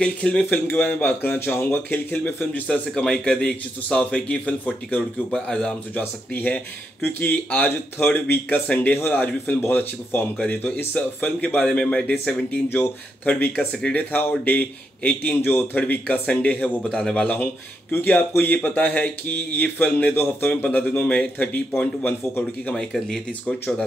खेल खेल में फ़िल्म के बारे में बात करना चाहूँगा। खेल खेल में फ़िल्म जिस तरह से कमाई कर रही है, एक चीज़ तो साफ़ है कि फ़िल्म 40 करोड़ के ऊपर आराम से जा सकती है, क्योंकि आज थर्ड वीक का संडे है और आज भी फ़िल्म बहुत अच्छी परफॉर्म कर रही है। तो इस फ़िल्म के बारे में मैं डे 17 जो थर्ड वीक का सैटरडे था और डे 18 जो थर्ड वीक का संडे है, वो बताने वाला हूँ। क्योंकि आपको ये पता है कि ये फ़िल्म ने दो हफ्तों में पंद्रह दिनों में thirty point one four crore की कमाई कर ली थी इसको चौदह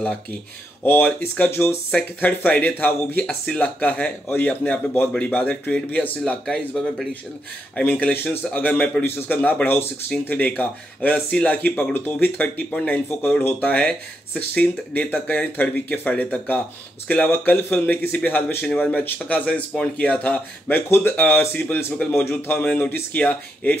लाख की। और इसका जो थर्ड फ्राइडे था, वो भी अस्सी लाख का है और ये अपने आप में बहुत बड़ी बात है। ट्रेड भी अस्सी लाख का है, इस बार मैं प्रडिक्शन आई मीन कलेक्शन अगर मैं प्रोड्यूसर्स का ना बढ़ाऊँ सिक्सटीन डे का, अगर अस्सी लाख ही पकड़ू तो भी thirty point nine four crore होता है सिक्सटीन डे तक का, यानी थर्ड वीक के फ्राइडे तक का। उसके अलावा कल फ़िल्म ने किसी भी हाल में शनिवार में अच्छा खासा रिस्पॉन्ड किया था। मैं खुद सी पुलिस में कल मौजूद था और मैंने नोटिस किया एट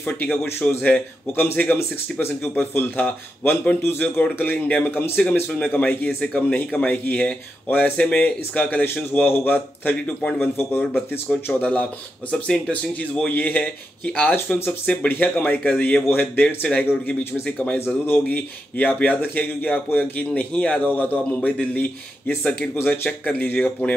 फोर्टी का कुछ शोज़ है, वो कम से कम सिक्सटी परसेंट के ऊपर फुल था। One point two zero crore कल इंडिया में कम से कम इस फ़िल्म में कमाई की इससे कम नहीं कमाई की है। और ऐसे में इसका कलेक्शन हुआ होगा thirty two point one four crore, बत्तीस करोड़, चौदह लाख। और सबसे इंटरेस्टिंग चीज़ वो ये है कि आज फ़िल्म सबसे बढ़िया कमाई कर रही है, वो है डेढ़ से ढाई करोड़ के बीच में से कमाई ज़रूर होगी। ये आप याद रखिए क्योंकि आपको यकीन नहीं याद होगा तो आप मुंबई, दिल्ली, ये सर्किट को जरा चेक कर लीजिएगा, पुणे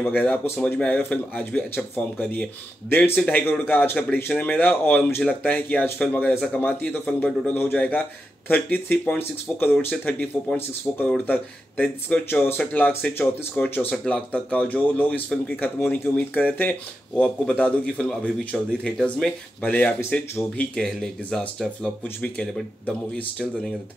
वगैरह। आपको समझ में आएगा, फ़िल्म आज भी अच्छा परफॉर्म कर रही है। डेढ़ से ढाई करोड़ का आज का प्रिडिक्शन है मेरा, और मुझे लगता है कि आज फ़िल्म अगर ऐसा कमाती है तो फ़िल्म का टोटल हो जाएगा thirty three point six four crore से thirty four point six four crore तक। तैंतीस करोड़ चौसठ लाख से चौंतीस करोड़ चौसठ लाख तक का जो लोग इस फ़िल्म के खत्म होने की उम्मीद कर रहे थे, वो आपको बता दो कि फ़िल्म अभी भी चल रही थिएटर्स में, भले आप इसे जो भी कह ले डिजास्टर फ्लॉप कुछ भी कह लें but the movie still running in the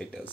theatres